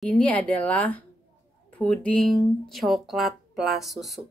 Ini adalah puding coklat plus susu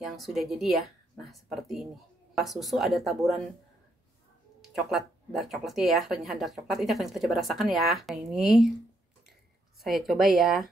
yang sudah jadi ya. Nah, seperti ini. Plus susu ada taburan coklat dark coklatnya ya, renyahan dark coklat. Ini akan kita coba rasakan ya. Nah, ini saya coba ya.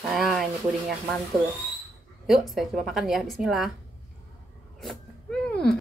Nah, ini pudingnya mantul. Yuk, saya coba makan ya. Bismillah. Hmm.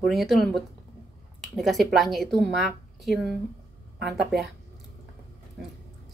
Pudingnya tuh lembut. Dikasih pelahnya itu makin mantap ya.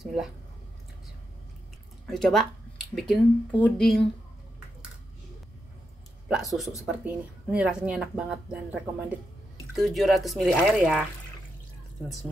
Bismillah. Ayo coba bikin puding plak susu seperti ini. Ini rasanya enak banget dan recommended. 700 ml air ya.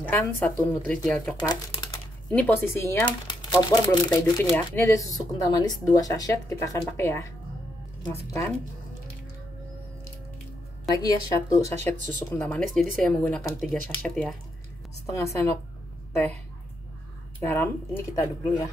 Kan satu nutrijel coklat. Ini posisinya kompor belum kita hidupin ya. Ini ada susu kental manis 2 sachet kita akan pakai ya. Masukkan. Lagi ya satu sachet susu kental manis. Jadi saya menggunakan 3 sachet ya. Setengah sendok teh garam. Ini kita aduk dulu ya.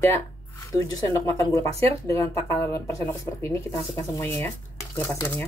Ada 7 sendok makan gula pasir dengan takaran per sendok seperti ini. Kita masukkan semuanya ya gula pasirnya.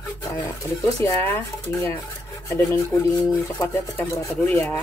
Kita aduk terus ya. Hingga adonan puding coklatnya tercampur rata dulu ya.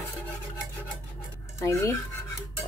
Nah ini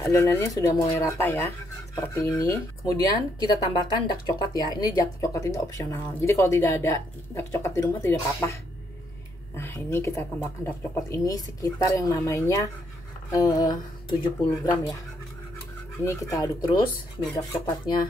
adonannya sudah mulai rata ya seperti ini. Kemudian kita tambahkan dark coklat ya. Ini dark coklat ini opsional. Jadi kalau tidak ada dark coklat di rumah tidak apa-apa nah ini kita tambahkan dark coklat ini sekitar yang namanya eh, 70 gram ya. Ini kita aduk terus biar coklatnya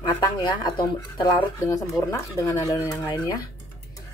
matang ya atau terlarut dengan sempurna dengan adonan yang lainnya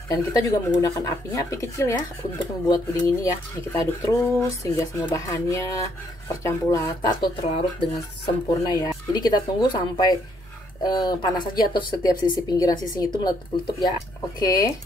dan kita juga menggunakan apinya api kecil ya untuk membuat puding ini ya. Ini kita aduk terus sehingga semua bahannya tercampur rata atau terlarut dengan sempurna ya. Jadi kita tunggu sampai eh, panas saja atau setiap sisi pinggiran sisinya itu meletup-letup ya. Oke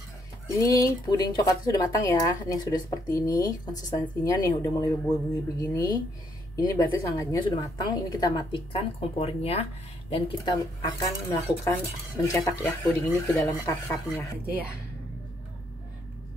ini puding coklatnya sudah matang ya. Ini sudah seperti ini konsistensinya nih udah mulai berbuih-buih begini. Ini berarti sangatnya sudah matang. Ini kita matikan kompornya dan kita akan melakukan mencetak ya puding ini ke dalam cup-cupnya. Aja ya.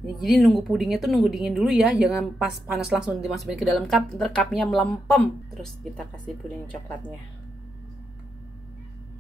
Jadi nunggu pudingnya tuh nunggu dingin dulu ya. Jangan pas panas langsung dimasukin ke dalam cup ntar cupnya melempem. Terus kita kasih puding coklatnya.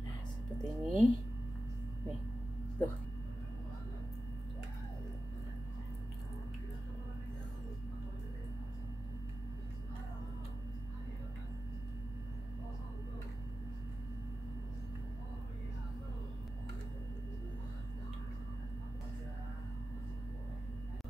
Nah seperti ini. Nih tuh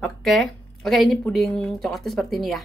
Oke, oke ini puding coklatnya seperti ini ya.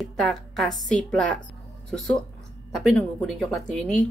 Kita kasih pla susu, tapi nunggu puding coklatnya ini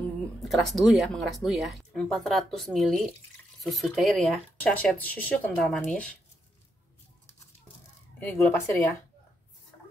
um, keras dulu ya, mengeras dulu ya. 400 ml susu cair ya. Sachet susu kental manis. Ini gula pasir ya.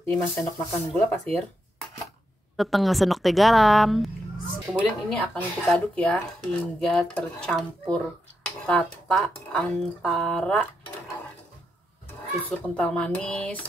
5 sendok makan gula pasir. Setengah sendok teh garam. Kemudian ini akan kita aduk ya hingga tercampur rata antara susu kental manis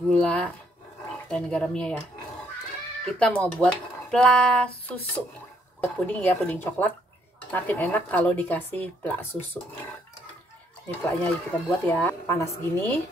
gula dan garamnya ya. Kita mau buat pla susu. Buat puding ya puding coklat. Makin enak kalau dikasih pla susu. Ini plaknya kita buat ya. Panas gini.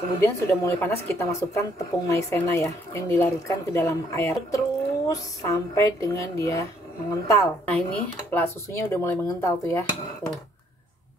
Kemudian sudah mulai panas kita masukkan tepung maizena ya yang dilarutkan ke dalam air terus sampai dengan dia mengental. Nah ini pla susunya udah mulai mengental tuh ya. Tuh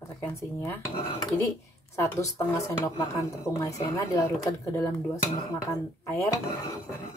frekuensinya. Jadi satu setengah sendok makan tepung maizena dilarutkan ke dalam dua sendok makan air.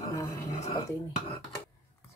Nah ini seperti ini.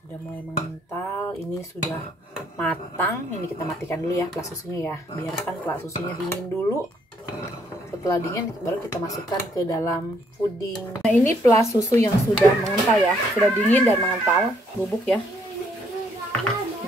Sudah mulai mengental ini sudah matang. Ini kita matikan dulu ya kelas susunya ya. Biarkan kelas susunya dingin dulu. Setelah dingin baru kita masukkan ke dalam puding. Nah ini pelas susu yang sudah mengental ya. Sudah dingin dan mengental bubuk ya.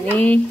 Ini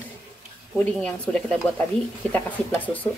puding yang sudah kita buat tadi kita kasih plus susu.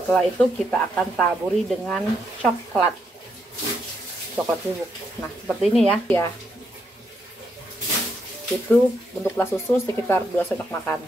Setelah itu kita akan taburi dengan coklat. Coklat bubuk. Nah seperti ini ya. Ya. Itu untuk plus susu sekitar 2 sendok makan.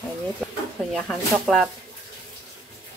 Nah ini penyahan coklat.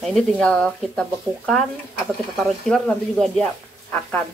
Nah ini tinggal kita bekukan atau kita taruh di chiller nanti juga dia akan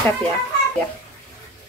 set ya. Ya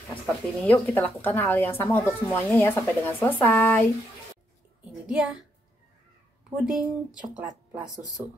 Nah, seperti ini yuk kita lakukan hal yang sama untuk semuanya ya sampai dengan selesai. Ini dia. Puding coklat plus susu.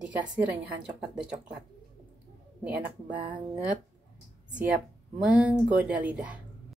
Dikasih renyahan coklat dan coklat. Ini enak banget. Siap menggoda lidah.